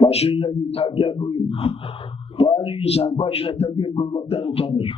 Başınıza bir takya koyun. Bazı insan başına takya koymaktan utanır.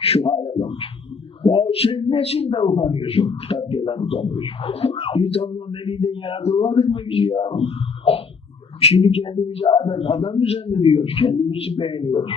Şu hale bak. Ya sen nesinden utanıyorsun? Takyadan utanıyorsun. Biz onun elinden yaratılmadık mı biz ya? Şimdi kendimizi adam, adam zannediyoruz? Kendimizi beğeniyoruz.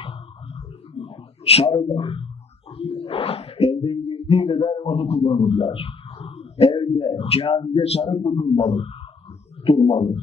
Sarılmak. Elden geldiği kadar onu kullanmak lazım. Evde, camide sarıp durmalı. Durmalı.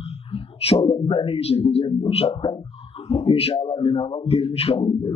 Sokakta neyse güzel da İnşallah Cenab-ı Hak gelmiş kabul eder.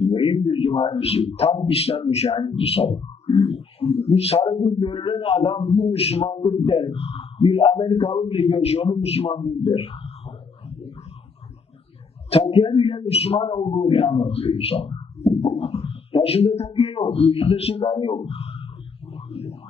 Mühim bir cumartesi. Tam İslam nişanesi sarı. Bir sarıklı görülen adam bu Müslümanlık der. Bir Amerikalı bile görse onu Müslümanlık der. Takiye bile Müslüman olduğunu anlatıyor insan. Başında takiye yok, yüzünde sakal yok.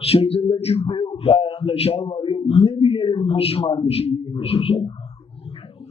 Sırtında cübbe yok, ayağında şal var yok. Ne bilelim Müslüman şimdi diyorsun sen.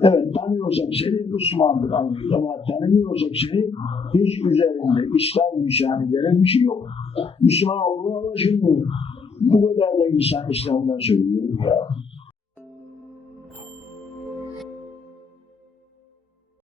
Evet tanıyorsak seni Müslümandır ama tanımıyorsak seni hiç üzerinde İslam nişanelere bir şey yok. Müslüman olduğu anlaşılmıyor. Bu kadar da insan İslam'dan söylüyor.